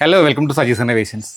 Hello welcome to Saji's innovations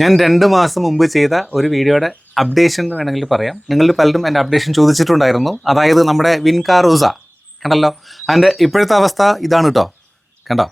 ഞാൻ രണ്ട് മാസം മുമ്പ് ചെയ്ത ഒരു വീഡിയോയുടെ അപ്ഡേഷൻ എന്ന് വേണമെങ്കിൽ പറയാം. നിങ്ങളിൽ പലരും എന്റെ അപ്ഡേഷൻ ചോദിച്ചിട്ടുണ്ടായിരുന്നു. അതായത് നമ്മുടെ വിൻകാറൂസ. കണ്ടല്ലോ? അതിന്റെ ഇപ്പോഴത്തെ അവസ്ഥ ഇതാണ് കേട്ടോ കണ്ടോ?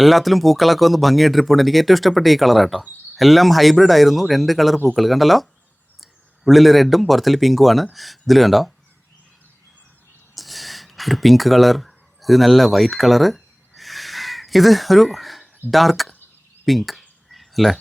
എല്ലാത്തിലും പൂക്കളൊക്കെ ഒന്ന് ഭംഗിയായിട്ടിരിപ്പുണ്ട്. എനിക്ക് ഏറ്റവും ഇഷ്ടപ്പെട്ട ഈ കളർ കേട്ടോ എല്ലാം ഹൈബ്രിഡ് ആയിരുന്നു. രണ്ട് കളർ പൂക്കൾ. കണ്ടല്ലോ? ഉള്ളിൽ റെഡും പുറത്തിൽ പിങ്കുമാണ് ഇതിൽ കണ്ടോ? ഒരു പിങ്ക് കളർ ഇത് നല്ല വൈറ്റ് കളറ് ഇത് ഒരു ഡാർക്ക് പിങ്ക് അല്ലേ?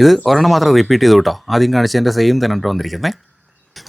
ഇത് ഒരെണ്ണം മാത്രം റിപ്പീറ്റ് ചെയ്തു കേട്ടോ. ആദ്യം കാണിച്ചതിന്റെ സെയിം തന്നെ കേട്ടോ വന്നിരിക്കുന്നത്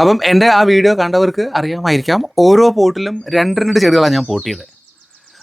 അപ്പം എന്റെ ആ വീഡിയോ കണ്ടവർക്ക് അറിയാമായിരിക്കാം ഓരോ പോട്ടിലും രണ്ട് രണ്ട് ചെടികളാണ് ഞാൻ പോട്ട് ചെയ്തത്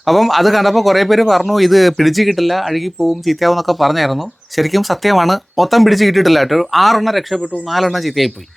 അപ്പം അത് കണ്ടപ്പോൾ കുറേ പേര് പറഞ്ഞു ഇത് പിടിച്ച് കിട്ടില്ല അഴുകിപ്പോവും ചീത്തയാവും എന്നൊക്കെ പറഞ്ഞായിരുന്നു. ശരിക്കും സത്യമാണ് മൊത്തം പിടിച്ച് കിട്ടിയിട്ടില്ല കേട്ടോ. ആറെണ്ണം രക്ഷപ്പെട്ടു നാലെണ്ണം ചീത്തയായിപ്പോയി.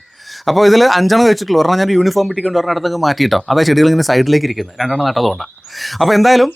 അപ്പോൾ ഇതിൽ അഞ്ചെണ്ണം വെച്ചിട്ടുള്ളൂ. ഒരെണ്ണം ഞാൻ യൂണിഫോം പിടിക്കൊണ്ട് ഒരെണ്ണം അടുത്തേക്ക് മാറ്റിയിട്ടോ അതാ ചെടികൾ ഇങ്ങനെ സൈഡിലേക്ക് ഇരിക്കുന്നത് രണ്ടെണ്ണം നട്ടതുകൊണ്ടാണ് അപ്പോൾ എന്തായാലും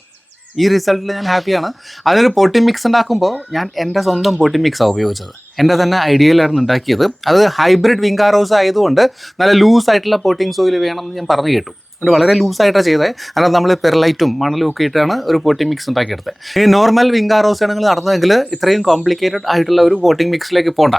ഈ റിസൾട്ടിൽ ഞാൻ ഹാപ്പിയാണ് അതിനൊരു പൊട്ടി മിക്സ് ഉണ്ടാക്കുമ്പോൾ ഞാൻ എന്റെ സ്വന്തം പൊട്ടി മിക്സാണ് ഉപയോഗിച്ചത്. എന്റെ തന്നെ ഐഡിയയിലായിരുന്നു ഉണ്ടാക്കിയത്. അത് ഹൈബ്രിഡ് വിങ്കാറോസ് ആയതുകൊണ്ട് നല്ല ലൂസ് ആയിട്ടുള്ള പോട്ടിംഗ് സോയിൽ വേണമെന്ന് ഞാൻ പറഞ്ഞു കേട്ടു. അതുകൊണ്ട് വളരെ ലൂസായിട്ടാണ് ചെയ്തത് കാരണം നമ്മൾ പെർലൈറ്റും മണലും ഒക്കെ ഇട്ടാണ് ഒരു പോട്ടിംഗ് മിക്സ് ഉണ്ടാക്കിയെടുത്തത്. ഈ നോർമൽ വിങ്കാറോസ് ആണെങ്കിൽ നിങ്ങൾ നടന്നതെങ്കിൽ ഇത്രയും കോംപ്ലിക്കേറ്റഡ് ആയിട്ടുള്ള ഒരു പോട്ടിംഗ് മിക്സിലേക്ക് പോകണ്ട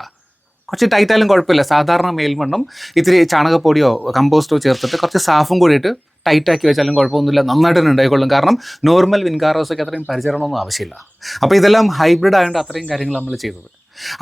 കുറച്ച് ടൈറ്റായാലും കുഴപ്പമില്ല. സാധാരണ മേൽമണ്ണും ഇത്തിരി ചാണകപ്പൊടിയോ കമ്പോസ്റ്റോ ചേർത്തിട്ട് കുറച്ച് സാഫും കൂടിയിട്ട് ടൈറ്റ് ആക്കി വെച്ചാലും കുഴപ്പമൊന്നുമില്ല. നന്നായിട്ട് തന്നെ ഉണ്ടായിക്കൊള്ളും. കാരണം നോർമൽ വിൻകാറോസൊക്കെ അത്രയും പരിചരണമൊന്നും ആവശ്യമില്ല. അപ്പോൾ ഇതെല്ലാം ഹൈബ്രിഡ് ആയതുകൊണ്ട് അത്രയും കാര്യങ്ങൾ നമ്മൾ ചെയ്തത്.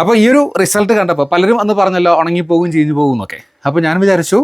അപ്പോൾ ഈ ഒരു റിസൾട്ട് കണ്ടപ്പോൾ പലരും അന്ന് പറഞ്ഞല്ലോ ഉണങ്ങിപ്പോകും ചീഞ്ഞു പോകും എന്നൊക്കെ. അപ്പോൾ ഞാൻ വിചാരിച്ചു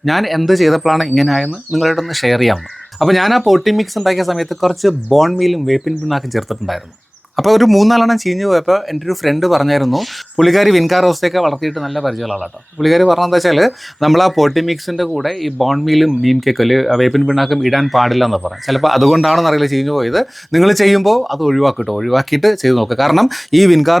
ഞാൻ എന്ത് ചെയ്തപ്പോഴാണ് ഇങ്ങനെ ആയെന്ന് നിങ്ങളോടൊന്ന് ഷെയർ ചെയ്യാമെന്ന്. അപ്പോൾ ഞാൻ ആ പോട്ടി മിക്സ് ഉണ്ടാക്കിയ സമയത്ത് കുറച്ച് ബോൺ മീലും വേപ്പിൻ പിണ്ണാക്കും ചേർത്തിട്ടുണ്ടായിരുന്നു. അപ്പോൾ ഒരു മൂന്നാലെണ്ണം ചീഞ്ഞു പോയപ്പോൾ എന്റെ ഒരു ഫ്രണ്ട് പറഞ്ഞായിരുന്നു പുള്ളിക്കാരി വിൻകാർ റോസ്റ്റൊക്കെ വളർത്തിയിട്ട് നല്ല പരിചയമുള്ള കേട്ടോ പുള്ളിക്കാരി പറഞ്ഞതെന്ന് വെച്ചാൽ നമ്മൾ ആ പോട്ടി മിക്സിന്റെ കൂടെ ഈ ബോൺ മീലും നീം അല്ലെങ്കിൽ വേപ്പിൻ പിണ്ണാക്കും ഇടാൻ പാടില്ല എന്ന് പറയാം ചിലപ്പോൾ അതുകൊണ്ടാണെന്ന് അറിയില്ല ചീഞ്ഞു പോയത്. നിങ്ങൾ ചെയ്യുമ്പോൾ അത് ഒഴിവാക്കിട്ടോ. ഒഴിവാക്കിയിട്ട് ചെയ്ത് നോക്കുക കാരണം ഈ വിൻകാർ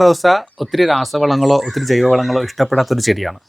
റോസ ഒത്തിരി രാസവളങ്ങളോ ഒത്തിരി ജൈവവളങ്ങളോ ഇഷ്ടപ്പെടാത്തൊരു ചെടിയാണ്.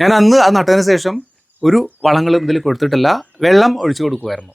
ഞാൻ അന്ന് അത് നട്ടതിന് ശേഷം ഒരു വളങ്ങളും ഇതിൽ കൊടുത്തിട്ടില്ല. വെള്ളം ഒഴിച്ചു കൊടുക്കുമായിരുന്നു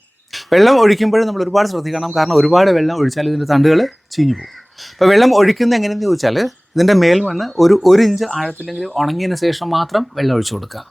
വെള്ളം ഒഴിക്കുമ്പോഴും നമ്മൾ ഒരുപാട് ശ്രദ്ധിക്കണം. കാരണം ഒരുപാട് വെള്ളം ഒഴിച്ചാൽ ഇതിന്റെ തണ്ടുകൾ ചീഞ്ഞു പോകും. അപ്പോൾ വെള്ളം ഒഴിക്കുന്നത് എങ്ങനെയെന്ന് ചോദിച്ചാൽ ഇതിന്റെ മേൽമണ്ണ് ഒരു ഒരു ഇഞ്ച് ആഴത്തില്ലെങ്കിൽ ഉണങ്ങിയതിന് ശേഷം മാത്രം വെള്ളം ഒഴിച്ചു കൊടുക്കുക.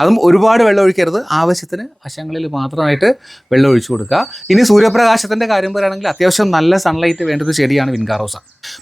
അതും ഒരുപാട് വെള്ളം ഒഴിക്കരുത്. ആവശ്യത്തിന് വശങ്ങളിൽ മാത്രമായിട്ട് വെള്ളം ഒഴിച്ചു കൊടുക്കുക. ഇനി സൂര്യപ്രകാശത്തിന്റെ കാര്യം പറയുകയാണെങ്കിൽ അത്യാവശ്യം നല്ല സൺലൈറ്റ് വേണ്ടത് ചെടിയാണ് വിൻകാറോസ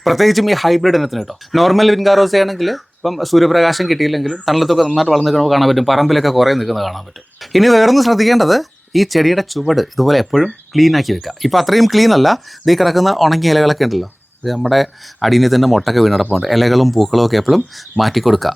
പ്രത്യേകിച്ചും ഈ ഹൈബ്രിഡ് ഇനത്തിന് കേട്ടോ. നോർമൽ വിൻകാറോസ ആണെങ്കിൽ ഇപ്പം സൂര്യപ്രകാശം കിട്ടിയില്ലെങ്കിലും തണലത്തൊക്കെ നന്നായിട്ട് വളർന്നു നിൽക്കുന്നത് കാണാൻ പറ്റും. പറമ്പിലൊക്കെ കുറേ നിൽക്കുന്നത് കാണാൻ പറ്റും. ഇനി വേറൊന്ന് ശ്രദ്ധിക്കേണ്ടത് ഈ ചെടിയുടെ ചുവട് ഇതുപോലെ എപ്പോഴും ക്ലീൻ ആക്കി വെക്കുക. ഇപ്പോൾ അത്രയും ക്ലീൻ അല്ല. ഇത് കിടക്കുന്ന ഉണങ്ങിയ ഇലകളൊക്കെ ഉണ്ടല്ലോ. ഇത് നമ്മുടെ അടിയിൽ തന്നെ മുട്ടൊക്കെ വീണടപ്പുണ്ട്. ഇലകളും പൂക്കളും ഒക്കെ എപ്പോഴും മാറ്റി കൊടുക്കുക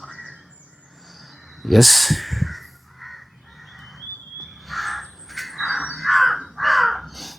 യെസ്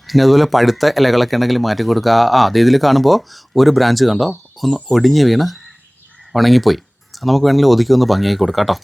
പിന്നെ അതുപോലെ പഴുത്ത ഇലകളൊക്കെ ഉണ്ടെങ്കിൽ മാറ്റി കൊടുക്കുക ആ അത് ഇതിൽ കാണുമ്പോൾ ഒരു ബ്രാഞ്ച് കണ്ടോ? ഒന്ന് ഒടിഞ്ഞ് വീണ് ഉണങ്ങിപ്പോയി. നമുക്ക് വേണമെങ്കിൽ ഒതുക്കി ഒന്ന് ഭംഗിയാക്കി കൊടുക്കാം കേട്ടോ.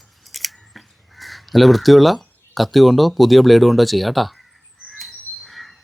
നല്ല വൃത്തിയുള്ള കത്തി കൊണ്ടോ പുതിയ ബ്ലേഡ് കൊണ്ടോ ചെയ്യാം കേട്ടോ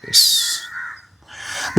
യെസ്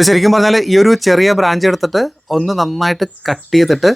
ഇത് ശരിക്കും പറഞ്ഞാൽ ഈ ഒരു ചെറിയ ബ്രാഞ്ച് എടുത്തിട്ട് ഒന്ന് നന്നായിട്ട് കട്ട് ചെയ്തിട്ട്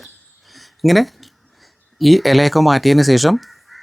ഇങ്ങനെ ഈ ഇലയൊക്കെ മാറ്റിയതിന് ശേഷം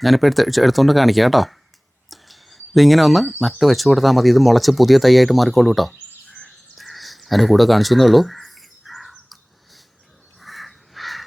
ഞാനിപ്പോൾ എടുത്ത് എടുത്തുകൊണ്ട് കാണിക്കാം കേട്ടോ. ഇതിങ്ങനെ ഒന്ന് നട്ട് വെച്ച് കൊടുത്താൽ മതി. ഇത് മുളച്ച് പുതിയ തൈയായിട്ട് മാറിക്കോളൂ കേട്ടോ. അതിന്റെ കൂടെ കാണിച്ചു എന്നേ ഉള്ളൂ.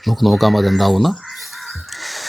നമുക്ക് നോക്കാം മതി എന്താവുമെന്ന്.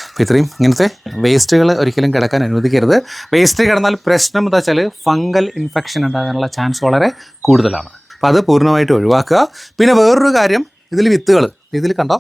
അപ്പോൾ ഇത്രയും ഇങ്ങനത്തെ വേസ്റ്റുകൾ ഒരിക്കലും കിടക്കാൻ അനുവദിക്കരുത്. വേസ്റ്റ് കിടന്നാൽ പ്രശ്നം എന്താ വെച്ചാൽ ഫംഗൽ ഇൻഫെക്ഷൻ ഉണ്ടാകാനുള്ള ചാൻസ് വളരെ കൂടുതലാണ്. അപ്പോൾ അത് പൂർണമായിട്ട് ഒഴിവാക്കുക. പിന്നെ വേറൊരു കാര്യം ഇതിൽ വിത്തുകൾ ഇതിൽ കണ്ടോ?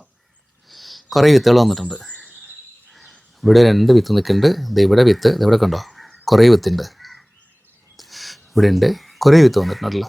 കുറേ വിത്തുകൾ വന്നിട്ടുണ്ട്. ഇവിടെ രണ്ട് വിത്ത് നിൽക്കുന്നുണ്ട്. ഇവിടെ വിത്ത് ഇവിടെ കണ്ടോ? കുറേ വിത്തുണ്ട്. ഇവിടെ ഉണ്ട് കുറേ വിത്ത് വന്നിട്ടുണ്ടല്ലോ.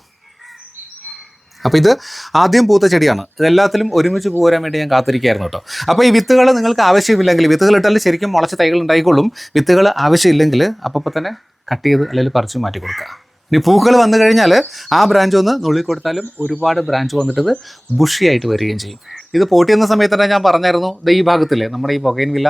അപ്പോൾ ഇത് ആദ്യം പൂത്ത ചെടിയാണ്. ഇതെല്ലാത്തിലും ഒരുമിച്ച് പോരാൻ വേണ്ടി ഞാൻ കാത്തിരിക്കുകയായിരുന്നു കേട്ടോ. അപ്പോൾ ഈ വിത്തുകൾ നിങ്ങൾക്ക് ആവശ്യമില്ലെങ്കിൽ വിത്തുകൾ ഇട്ടാൽ ശരിക്കും മുളച്ച തൈകൾ ഉണ്ടായിക്കൊള്ളും വിത്തുകൾ ആവശ്യമില്ലെങ്കിൽ അപ്പോൾ തന്നെ കട്ട് ചെയ്ത് അല്ലെങ്കിൽ പറിച്ച് മാറ്റി കൊടുക്കുക. ഇനി പൂക്കൾ വന്നു കഴിഞ്ഞാൽ ആ ബ്രാഞ്ച് ഒന്ന് നുള്ളി കൊടുത്താലും ഒരുപാട് ബ്രാഞ്ച് വന്നിട്ട് ബുഷിയായിട്ട് വരികയും ചെയ്യും. ഇത് പോട്ടി എന്ന സമയത്ത് തന്നെ ഞാൻ പറഞ്ഞായിരുന്നു ഈ ഭാഗത്തില്ലേ നമ്മുടെ ഈ പുകയിൻ വില്ല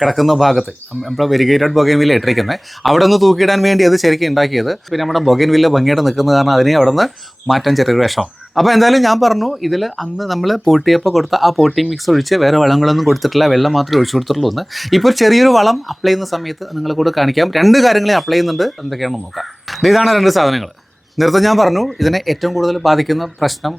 കിടക്കുന്ന ഭാഗത്ത്. നമ്മുടെ വെരിഗേറ്റഡ് ബൊഗൈൻ വില്ല ഇട്ടിരിക്കുന്നത് അവിടെ നിന്ന് തൂക്കിയിടാൻ വേണ്ടി അത് ശരിക്കും ഉണ്ടാക്കിയത്. പിന്നെ നമ്മുടെ ബൊഗൈൻ വില്ല ഭംഗിയായിട്ട് നിൽക്കുന്ന കാരണം അതിനെ അവിടെ നിന്ന് മാറ്റാൻ ചെറിയൊരു വിഷമം. അപ്പോൾ എന്തായാലും ഞാൻ പറഞ്ഞു ഇതിൽ അന്ന് നമ്മൾ പോട്ടിയപ്പോൾ കൊടുത്ത ആ പോട്ടി മിക്സ് ഒഴിച്ച് വേറെ വളങ്ങളൊന്നും കൊടുത്തിട്ടില്ല വെള്ളം മാത്രമേ ഒഴിച്ചു കൊടുത്തിട്ടുള്ളൂ ഒന്ന് ഇപ്പോൾ ചെറിയൊരു വളം അപ്ലൈ ചെയ്യുന്ന സമയത്ത് നിങ്ങളെ കൂടെ കാണിക്കാം. രണ്ട് കാര്യങ്ങളെ അപ്ലൈ ചെയ്യുന്നുണ്ട്. എന്തൊക്കെയാണെന്ന് നോക്കാം. ഇതാണ് രണ്ട് സാധനങ്ങൾ നേരത്തെ ഞാൻ പറഞ്ഞു ഇതിനെ ഏറ്റവും കൂടുതൽ ബാധിക്കുന്ന പ്രശ്നം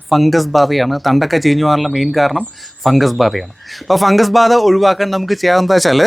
ഫംഗസ് ബാധയാണ്. തണ്ടൊക്കെ ചീഞ്ഞു പോകാനുള്ള മെയിൻ കാരണം ഫംഗസ് ബാധയാണ്. അപ്പോൾ ഫംഗസ് ബാധ ഒഴിവാക്കാൻ നമുക്ക് ചെയ്യാവുന്ന വെച്ചാൽ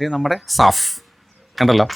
ഇത് നമ്മുടെ സാഫ്. കണ്ടല്ലോ?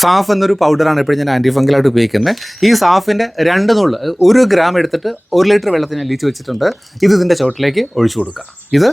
സാഫ് എന്നൊരു പൗഡറാണ് എപ്പോഴും ഞാൻ ആന്റി ഫംഗലായിട്ട് ഉപയോഗിക്കുന്നത്. ഈ സാഫിന്റെ രണ്ട് നുള്ള് ഒരു ഗ്രാം എടുത്തിട്ട് ഒരു ലിറ്റർ വെള്ളത്തിൽ ലീച്ച് വെച്ചിട്ടുണ്ട്. ഇത് ഇതിന്റെ ചോട്ടിലേക്ക് ഒഴിച്ചു കൊടുക്കുക. ഇത്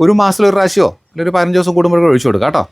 ഒരു മാസത്തിൽ ഒരു പ്രാവശ്യമോ അല്ലെങ്കിൽ ഒരു പതിനഞ്ച് ദിവസം കൂടുമ്പോഴൊക്കെ ഒഴിച്ചു കൊടുക്കുക കേട്ടോ.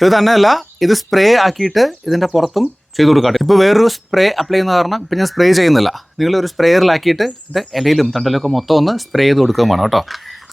ഇത് തന്നെയല്ല ഇത് സ്പ്രേ ആക്കിയിട്ട് ഇതിന്റെ പുറത്തും ചെയ്ത് കൊടുക്കാട്ടെ. ഇപ്പോൾ വേറൊരു സ്പ്രേ അപ്ലൈ ചെയ്യുന്ന കാരണം ഇപ്പം ഞാൻ സ്പ്രേ ചെയ്യുന്നില്ല. നിങ്ങൾ ഒരു സ്പ്രേയറിലാക്കിയിട്ട് ഇത് ഇലയിലും തണ്ടലൊക്കെ മൊത്തം ഒന്ന് സ്പ്രേ ചെയ്ത് കൊടുക്കുകയും വേണം കേട്ടോ.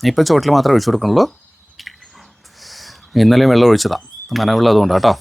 ഇപ്പോൾ ചോട്ടിൽ മാത്രമേ ഒഴിച്ചു കൊടുക്കുന്നുള്ളൂ. ഇന്നലെയും വെള്ളം ഒഴിച്ചതാണ് നനവുള്ള അതുകൊണ്ട് കേട്ടോ.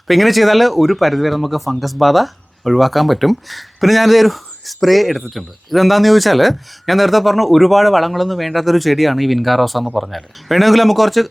അപ്പോൾ ഇങ്ങനെ ചെയ്താൽ ഒരു പരിധിവരെ നമുക്ക് ഫംഗസ് ബാധ ഒഴിവാക്കാൻ പറ്റും. പിന്നെ ഞാനിതൊരു സ്പ്രേ എടുത്തിട്ടുണ്ട്. ഇതെന്താണെന്ന് ചോദിച്ചാൽ ഞാൻ നേരത്തെ പറഞ്ഞു ഒരുപാട് വളങ്ങളൊന്നും വേണ്ടാത്തൊരു ചെടിയാണ് ഈ വിൻകാറോസ എന്ന് പറഞ്ഞാൽ വേണമെങ്കിൽ നമുക്ക് കുറച്ച്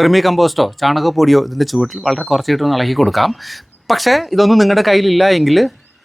വെർമി കമ്പോസ്റ്റോ ചാണകപ്പൊടിയോ ഇതിന്റെ ചുവട്ടിൽ വളരെ കുറച്ചിട്ട് ഇളക്കി കൊടുക്കാം. പക്ഷേ ഇതൊന്നും നിങ്ങളുടെ കയ്യിലില്ല എങ്കിൽ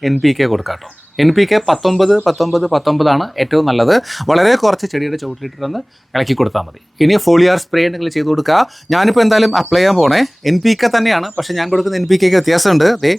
എൻ പി കെ കൊടുക്കാം കേട്ടോ. എൻ പി കെ പത്തൊമ്പത് പത്തൊമ്പത് പത്തൊമ്പതാണ് ഏറ്റവും നല്ലത്. വളരെ കുറച്ച് ചെടിയുടെ ചുവട്ടിലിട്ടൊന്ന് ഇളക്കി കൊടുത്താൽ മതി. ഇനി ഫോളിയാർ സ്പ്രേ നിങ്ങൾ ചെയ്ത് കൊടുക്കുക. ഞാനിപ്പോൾ എന്തായാലും അപ്ലൈ ചെയ്യാൻ പോണേ. എൻ പി കെ തന്നെയാണ് പക്ഷേ ഞാൻ കൊടുക്കുന്ന എൻ പി കെക്ക് വ്യത്യാസമുണ്ട്. ദേ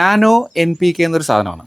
നാനോ എൻ പി കെ എന്നൊരു സാധനമാണ്.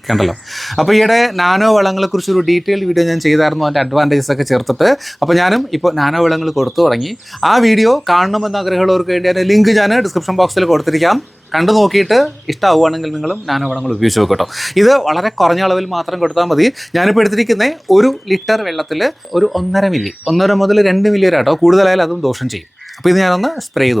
കണ്ടല്ലോ. അപ്പോൾ ഈയിടെ നാനോ വളങ്ങളെക്കുറിച്ച് ഒരു ഡീറ്റെയിൽഡ് വീഡിയോ ഞാൻ ചെയ്തായിരുന്നു അതിന്റെ അഡ്വാന്റേജസ് ഒക്കെ ചേർത്തിട്ട്. അപ്പോൾ ഞാനും ഇപ്പോൾ നാനോ വളങ്ങൾ കൊടുത്തു തുടങ്ങി. ആ വീഡിയോ കാണണമെന്ന് ആഗ്രഹമുള്ളവർക്ക് വേണ്ടി അതിന്റെ ലിങ്ക് ഞാൻ ഡിസ്ക്രിപ്ഷൻ ബോക്സിൽ കൊടുത്തിരിക്കാം. കണ്ടു നോക്കിയിട്ട് ഇഷ്ടമാവുകയാണെങ്കിൽ നിങ്ങളും നാനോ വളങ്ങൾ ഉപയോഗിച്ച് നോക്കട്ടോ ഇത് വളരെ കുറഞ്ഞ അളവിൽ മാത്രം കൊടുത്താൽ മതി. ഞാനിപ്പോൾ എടുത്തിരിക്കുന്നത് ഒരു ലിറ്റർ വെള്ളത്തിൽ ഒരു ഒന്നര മില്ലി ഒന്നര മുതൽ രണ്ട് മില്ലി വരെ കേട്ടോ. കൂടുതലായാലും അതും ദോഷം ചെയ്യും. അപ്പോൾ ഇത് ഞാനൊന്ന് സ്പ്രേ ചെയ്ത്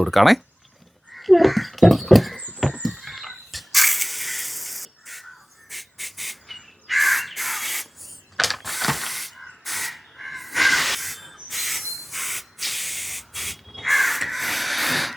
കൊടുക്കുകയാണേ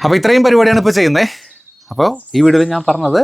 അപ്പോൾ ഇത്രയും പരിപാടിയാണ് ഇപ്പോൾ ചെയ്യുന്നത് അപ്പോൾ ഈ വീഡിയോയിൽ ഞാൻ പറഞ്ഞത്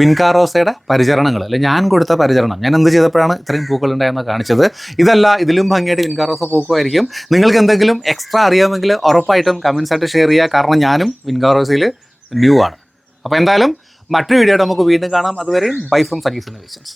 വിൻകാറോസയുടെ പരിചരണങ്ങൾ അല്ലെ ഞാൻ കൊടുത്ത പരിചരണം. ഞാൻ എന്ത് ചെയ്തപ്പോഴാണ് ഇത്രയും പൂക്കൾ ഉണ്ടായെന്ന് കാണിച്ചത്? ഇതല്ല ഇതിലും ഭംഗിയായിട്ട് വിൻകാറോസ പൂക്കുമായിരിക്കും. നിങ്ങൾക്ക് എന്തെങ്കിലും എക്സ്ട്രാ അറിയാമെങ്കിൽ ഉറപ്പായിട്ടും കമൻസ് ആയിട്ട് ഷെയർ ചെയ്യുക. കാരണം ഞാനും വിൻകാറോസയിൽ ന്യൂ ആണ്. അപ്പോൾ എന്തായാലും മറ്റൊരു വീഡിയോ നമുക്ക് വീണ്ടും കാണാം. അതുവരെയും ബൈ ഫ്രം സജീസ് ഇന്നോവേഷൻസ്